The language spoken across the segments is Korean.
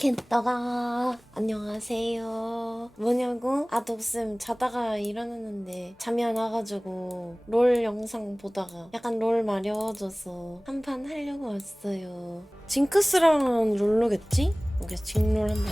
켄터가 안녕하세요. 뭐냐고? 아 독쌤 자다가 일어났는데 잠이 안 와가지고 롤 영상 보다가 약간 롤 마려워져서 한 판 하려고 왔어요. 징크스랑 롤로겠지? 그래서 징롤 한번.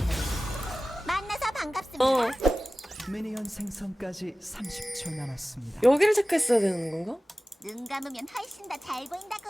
만나서 반갑습니다. 어 미니언 생성까지 30초 남았습니다. 여기를 체크했어야 되는 건가? 눈 감으면 훨씬 더 잘 보인다고.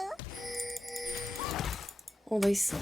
어 나이스.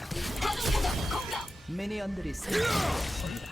미니언들이 생성되었습니다.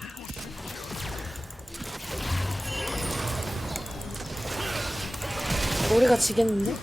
우리가 지겠는데?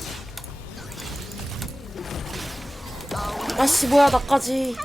아씨 뭐야 나까지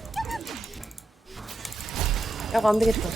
야가 안되겠다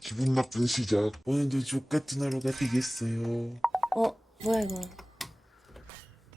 기분 나쁜 시작. 오늘도 족같은 하루가 되겠어요. 어 뭐야 이거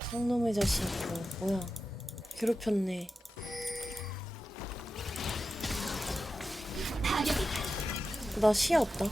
상놈의 자식 이거 뭐야 괴롭혔네 나 시야 없다.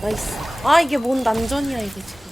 나이스. 아 이게 뭔 난전이야 이게 지금.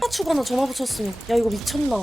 맞추거나 전화 붙였으면. 야 이거 미쳤나.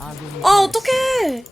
아 어떡해.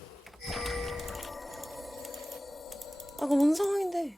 아 이거 뭔 상황인데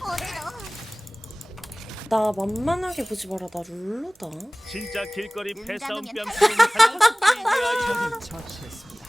어지러워. 나 만만하게 보지 마라 나 룰루다. 진짜 길거리 눈 패싸움 뺨치는 한국인이야. 처치했습니다.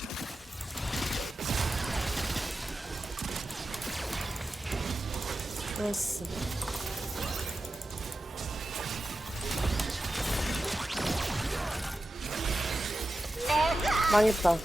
망했다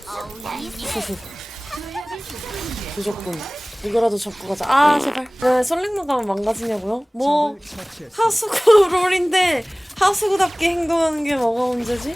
무조건 이거라도 접고 가자 아 제발 왜 솔랭만 가면 망가지냐고요? 뭐 처치했습니다. 하수구 롤인데 하수구답게 행동하는 게 뭐가 문제지?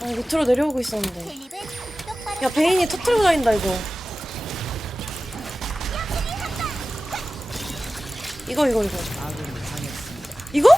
아 밑으로 내려오고 있었는데 야 베인이 터트리고 다닌다 이거 이거 이거 이거 아군이 당했습니다. 이거?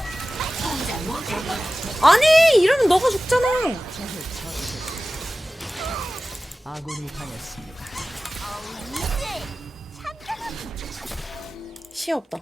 아니 이러면 너가 죽잖아 적을 처치했습니다. 아군이 당했습니다. 시야 없다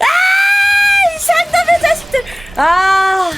아이 샹담의 자식들! 아,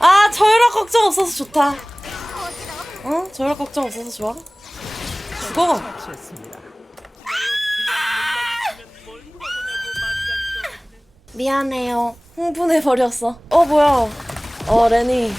아 저혈압 걱정 없어서 좋다. 어? 저혈압 걱정 없어서 좋아? 죽어. 미안해요. 흥분해버렸어. 어 뭐야? 어 레니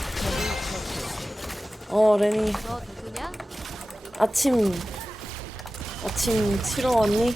어 레니 너 누구냐? 아침 아침 치러 왔니?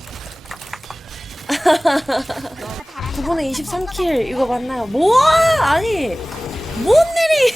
9분에 23킬 이거 맞나요? 뭐 아니 뭔 일이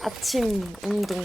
아침 운동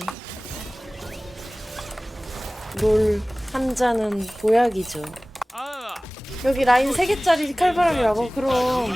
롤 한 잔은 보약이죠 아, 여기 라인 3개짜리 칼바람이라고? 그럼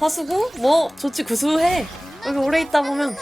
어? 하수구? 뭐 좋지 구수해 여기 오래 있다 보면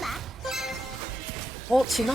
마. 어 지나?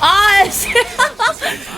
아 애쉬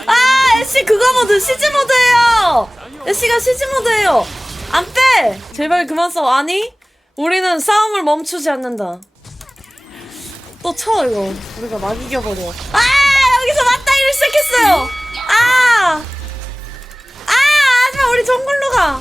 아 애쉬 그거 모드 시즈 모드예요 애쉬가 시즈 모드예요 안 빼 제발 그만 써 아니 우리는 싸움을 멈추지 않는다 또 쳐 이거 우리가 막 이겨버려 아 여기서 맞다이를 시작했어요 아 아, 하지마 우리 정글로 가.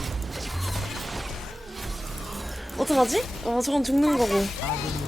어떡하지? 어, 저건 죽는 거고.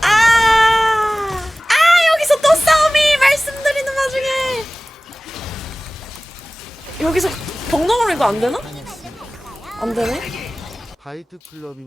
아, 아, 여기서 또 싸움이 말씀드리는 와중에. 여기서 벽넘으로 이거 안 되나? 안 되네.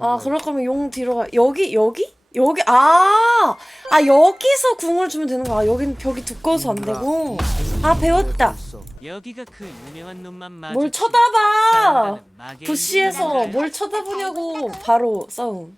아, 그럴 거면 용 뒤로 가. 여기, 여기? 여기, 아, 아, 여기서 궁을 주면 되는 거야. 여긴 벽이 두꺼워서 안 되고. 아, 배웠다. 여기가 그 유명한 놈만 마주 뭘 쳐다봐! 부시에서 뭘 쳐다보냐고. 바로 싸움.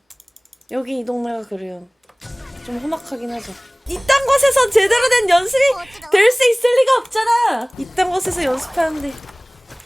여기 이 동네가 그래요. 좀 험악하긴 하죠. 이딴 곳에서 제대로 된 연습이 될 수 있을 리가 없잖아! 이딴 곳에서 연습하는데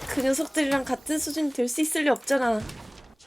그 녀석들이랑 같은 수준이 될 수 있을 리 없잖아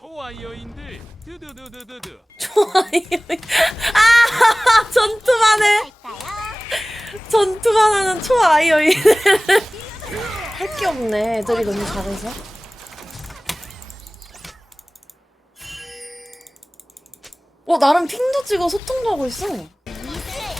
좋아요인들 두두두두두두. 좋아요 아 전투만 해? 전투만 생존하는 초아이어인. 할 게 없네. 애들이 너무 잘해서. 어, 나름 핑도 찍어 소통도 하고 있어.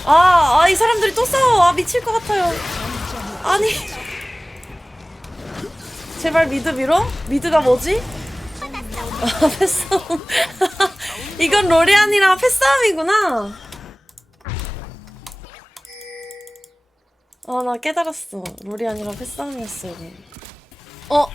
아, 아, 이 사람들이 또 싸워. 아, 미칠 것 같아요. 아니. 제발 미드 밀어? 미드가 뭐지? 아, 패싸움. 이건 로리안이랑 패싸움이구나. 아, 나 깨달았어. 로리안이랑 패싸움이었어, 이거. 어?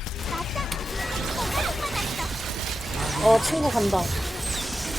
어, 친구 간다.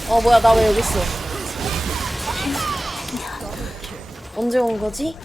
어, 뭐야, 나 왜 여기 있어? 언제 온 거지?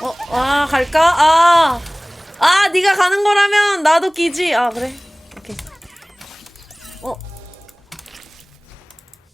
어, 아, 갈까? 아, 아, 네가 가는 거라면 나도 끼지. 아, 그래.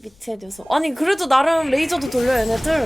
밑에 녀석. 아니, 그래도 나름 레이저도 돌려, 얘네들.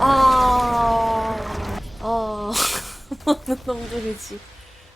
아, 아, 뭐하는 놈들이지.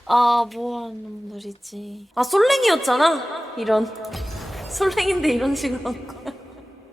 아, 뭐하는 놈들이지. 아, 솔랭이었잖아? 이런. 솔랭인데 이런 식으로 한 거야.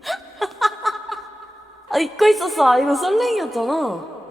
아, 잊고 있었어. 아, 이거 솔랭이었잖아.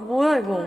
뭐야, 이거.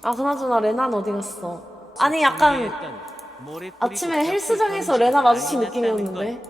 아, 그나저나 레나는 어디 갔어? 아니, 약간 아침에 헬스장에서 레나 마주친 느낌이었는데.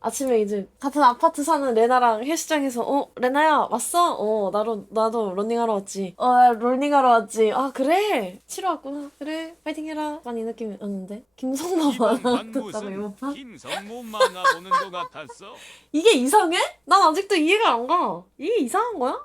아침에 이제 같은 아파트 사는 레나랑 헬스장에서 어 레나야 왔어? 어 나도 나도 러닝하러 왔지. 어 러닝하러 왔지. 아 그래 치러 왔구나. 그래 파이팅해라. 약간 이 느낌이었는데 김성모 이번 만화 관 듣다가 무슨 이모파 김성모 만화 보는 것 같았어. 이게 이상해? 난 아직도 이해가 안 가. 이게 이상한 거야?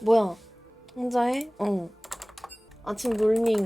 뭐야? 혼자 해? 어. 아침 롤링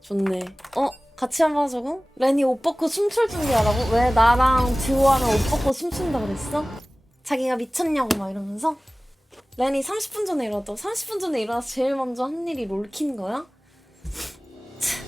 좋네. 어? 같이 한번 하자고? 레니 옷 벗고 춤출 준비하라고? 왜 나랑 듀오하면 옷 벗고 춤춘다 그랬어? 자기가 미쳤냐고 막 이러면서? 레니 30분 전에 일어났다고? 30분 전에 일어나서 제일 먼저 한 일이 롤킨 거야? 참,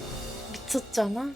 미쳤잖아?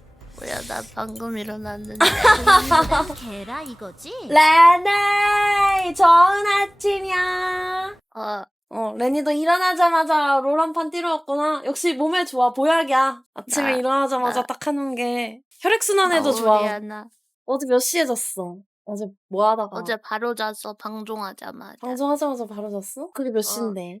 뭐야 나 방금 일어났는데 개라 이거지? 레니 좋은 아침이야 어 어, 레니도 일어나자마자 롤 한 판 뛰러 왔구나. 역시 몸에 좋아. 보약이야. 아침에 나- 일어나자마자 나- 딱 하는 게. 혈액순환에도 좋아. 오리아나 어제 몇 시에 잤어? 어제 뭐 하다가? 어제 바로 잤어 방종하자마자 방송하자마자 바로 잤어? 그게 몇 시인데?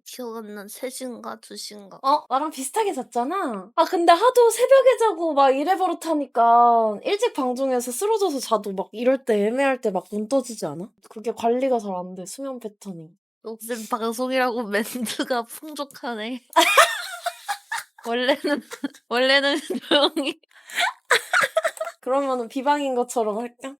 기억 안 나. 3시인가 2시인가 어? 나랑 비슷하게 잤잖아. 아, 근데 하도 새벽에 자고 막 이래 버릇하니까 일찍 방송해서 쓰러져서 자도 막 이럴 때 애매할 때 막 눈 떠지지 않아? 그게 관리가 잘 안 돼. 수면 패턴이. 녹슨 방송이라고 멘트가 풍족하네 원래는 원래는 조용히 그러면은 비방인 것처럼 할까?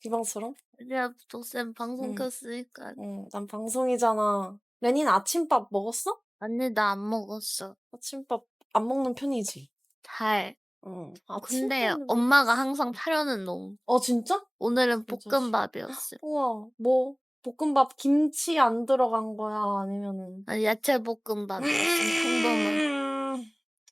비방처럼? 아니야 녹슨 방송 응. 켰으니까 응, 난 방송이잖아. 레니는 아침밥 먹었어? 아니 나 안 먹었어 아침밥 안 먹는 편이지. 잘 응. 근데 아침밥은 엄마가. 항상 차려는 놓음 어 진짜? 오늘은 진짜 볶음밥이었어 우와 뭐 볶음밥 김치 안 들어간 거야 아니면은 아니 야채 볶음밥이었어 평범한 음,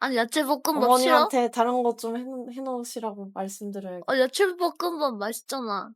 아니 야채 볶음밥 싫어? 어머니한테 다른 거좀 해놓으시라고 말씀드려야겠다. 어 야채 볶음밥 맛있잖아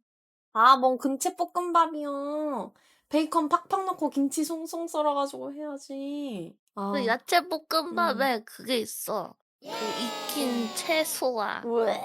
아뭔 근채 볶음밥이요. 베이컨 팍팍 넣고 김치 송송 썰어가지고 해야지. 아. 그 야채 볶음밥에 그게 있어 그 익힌 채소와 왜?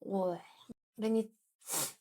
왜? 레니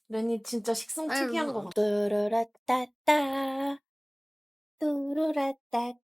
레니 진짜 식성. 특이한 거 같아. 뚜루라따따 뚜루라따따라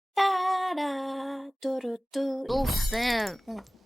뚜루뚜 노쌤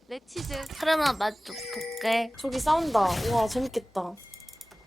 레치즈 카레마 맛좀 볼게 저기 싸운다. 우와 재밌겠다.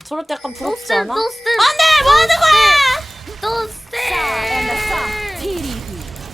저럴 때 약간 부럽지 노쌤 않아? 노쌤 안돼 뭐하는 거야 노쌤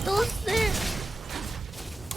노쌤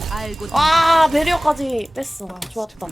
알고 와 배리어까지 뺐어. 좋았다.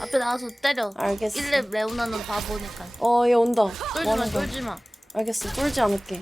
앞에 나와서 때려 알겠어. 1렙 레오나는 바보니까 어 얘 온다. 뭐 쫄지마 하는 거야? 쫄지마 알겠어. 쫄지 않을게.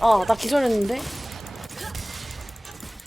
아 나 기절했는데?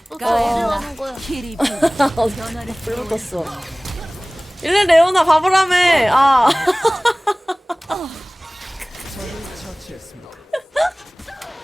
또 아. 어디 가는 거야 불 붙었어. 일레 레오나 바보라며. 아.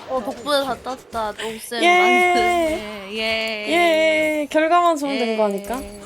어 덕분에 다 땄다 노쌤 예. 만드네 예. 예 결과만 좋으면 된 거니까.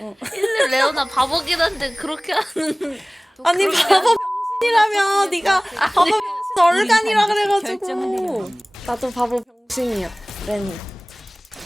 어. 1렙 레오나 바보긴 한데 그렇게 하는 아니 바보 병신이라며 네가 바보 병신 얼간이라 그래가지고. 나도 바보 병신이야. 레니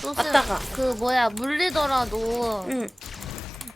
왔다가. 그 뭐야 물리더라도 응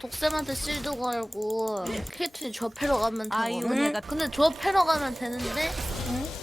독쌤한테 실드 걸고 케이튼이 저 패러 가면 되거든. 아이오니아가 근데 저 패러 가면 되는데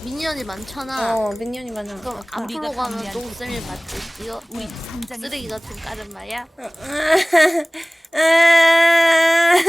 미니언이 많잖아. 어 민현이 많아 그럼. 앞으로 우리가 가면 강미한 독쌤이 맞을지요? 우리 성장이 쓰레기 같은 말이야?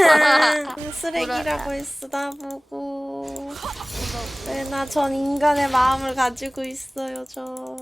아, 쓰레기라고 했어 나보고 왜나 전 인간의 마음을 가지고 있어요 저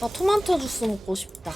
아, 토마토 주스 먹고 싶다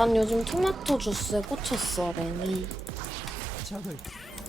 난 요즘 토마토 주스에 꽂혔어 레니 적을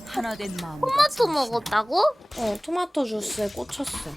하나 된 마음. 토마토 먹었다고? 어 토마토 주스에 꽂혔어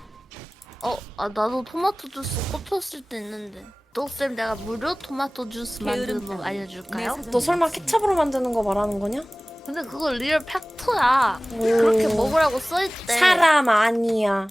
어, 아 나도 토마토 주스 꽂혔을 때 있는데. 독쌤 내가 무료 토마토 주스 만드는 법 알려줄까요? 너 설마 케찹으로 만드는 거 말하는 거냐? 근데 그거 리얼 팩트야. 오. 그렇게 먹으라고 써있대. 사람 아니야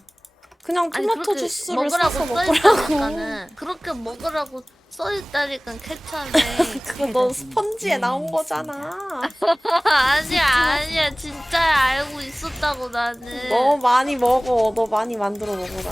그냥 아니, 토마토 그렇게 주스를 먹으라고 사서 먹으라고 써있다니까는 그렇게 먹으라고 써있다니까 케찹에 그거 너 스펀지에 나온 거잖아 아니야 아니야 진짜 알고 있었다고 나는 너 많이 먹어. 너 많이 만들어 먹어라.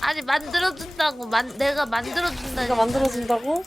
아니 만들어준다고 만, 내가 만들어준다니까 내가 만들어준다고?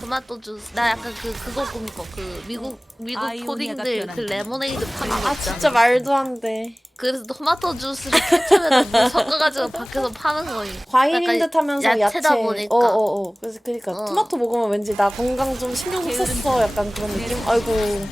토마토 주스 나 약간 그 그거 꿈꿔 그 미국 미국 아이오니아가 코딩들 그 변한다. 레모네이드 파는 거 아 있잖아 진짜 말도 안 돼. 그래서 토마토 주스를 케첩에다 물 섞어가지고 밖에서 파는 거임 과일인 약간 듯하면서 야채. 야채다 보니까. 어어어. 그래서 그러니까 어. 토마토 먹으면 왠지 나 건강 좀 신경 좀 썼어. 약간 그런 느낌. 아이고.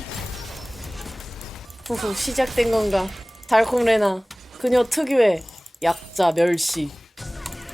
후후 시작된 건가? 달콤 레나 그녀 특유의 약자 멸시.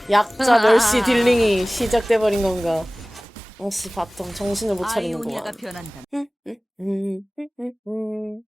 약자 멸시 딜링이 시작돼 버린 건가? 역시 바텀 정신을 못 아이오니아가 차리는구만. 음,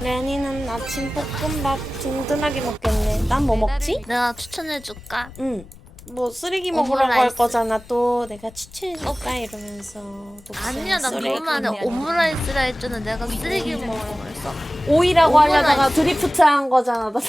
레니는 아침 볶음밥 든든하게 먹겠네. 난 뭐 먹지? 내가 추천해줄까? 응. 뭐 쓰레기 먹으라고 할 오므라이스. 거잖아 또 내가 추천해줄까 이러면서 독생 아니야 나 쓰레기. 오므라이스라 했잖아 내가 쓰레기 먹어 그랬어 오이라고 하려다가 오므라이스. 드리프트 한 거잖아 나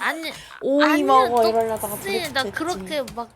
아니 오이 아니야, 먹어 또 이러려다가 쎄, 드리프트 나 했지. 그렇게 막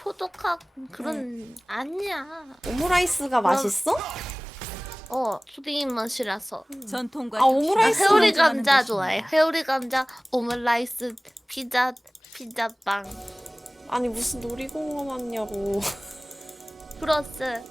표독하고 그런 아니야 오므라이스가 맛있어? 어 푸딩 맛이라서 전통과 아, 오므라이스 나 회오리 감자. 좋아해 회오리 감자 오므라이스 피자 피자빵 아니 무슨 놀이공원 왔냐고 플러스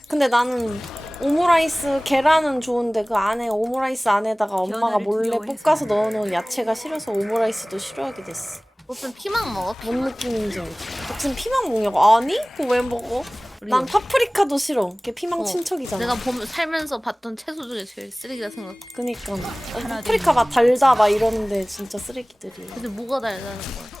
근데 나는 오므라이스 계란은 좋은데 그 안에 오므라이스 안에다가 엄마가 변화를 몰래 두려워해서. 볶아서 넣어놓은 야채가 싫어서 오므라이스도 싫어하게 됐어 무슨 피망 먹어? 뭔 느낌인지 알지? 무슨 피망 먹냐고? 아니? 그거 왜 먹어? 난 파프리카도 싫어. 걔 피망 어, 친척이잖아. 내가 보면 살면서 봤던 채소 중에 제일 쓰레기라 생각 그니까 어, 파프리카 맛 달다 막 이러는데 진짜 쓰레기들이. 근데 뭐가 달라는 거야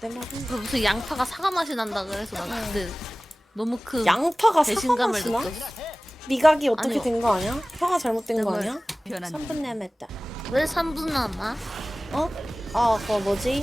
내 말은 그 무슨 양파가 사과 맛이 난다 그래서 난 그때 너무 큰 양파가 사과 배신감을 맛이 나? 느꼈어 미각이 어떻게 아니요. 된 거 아니야? 혀가 잘못된 내거 말. 아니야? 변한다. 3분 남았다. 왜 3분 남아? 어? 아 그거 뭐지?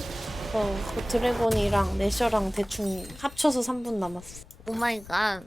어, 그 드래곤이랑 내셔랑 대충 합쳐서 3분 남았어. 오 마이 갓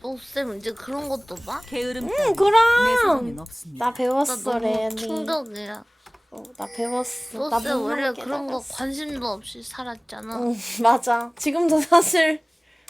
또쌤 이제 그런 것도 봐? 게으름 응 따위 그럼! 내 세상엔 없습니다. 나나 배웠어 너무 레니. 충격이야 어, 나 배웠어. 나 또쌤 원래 문화를 그런 거. 관심도 없이 살았잖아 응, 맞아. 지금도 사실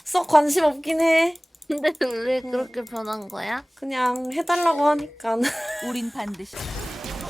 썩 관심 없긴 해. 근데 왜 그렇게 변한 거야? 그냥 해달라고 하니까. 우린 반드시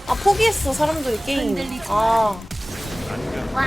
아, 포기했어, 사람들이 게임. 흔들리지 아. 와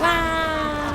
와.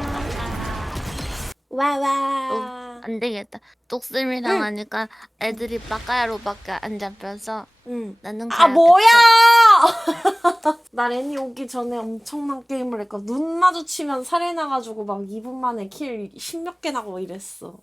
와, 와. 안 되겠다 똑쌤이랑 응. 하니까 애들이 빠까야로밖에 안 잡혀서 응. 나는 아, 가야겠다. 뭐야! 나 레니 오기 전에 엄청난 게임을 했고, 눈 마주치면 살해 나가지고 막 2분 만에 킬 10몇 개 나고 이랬어.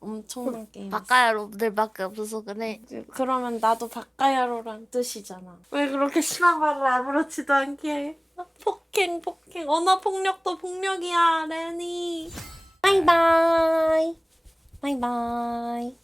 엄청난 게임. 빠까야로들밖에 없어서 그래 그러면 나도 바까야로란 뜻이잖아. 왜 그렇게 심한 말을 아무렇지도 않게 해? 폭행, 폭행. 언어 폭력도 폭력이야, 레니. 바이바이. 바이바이.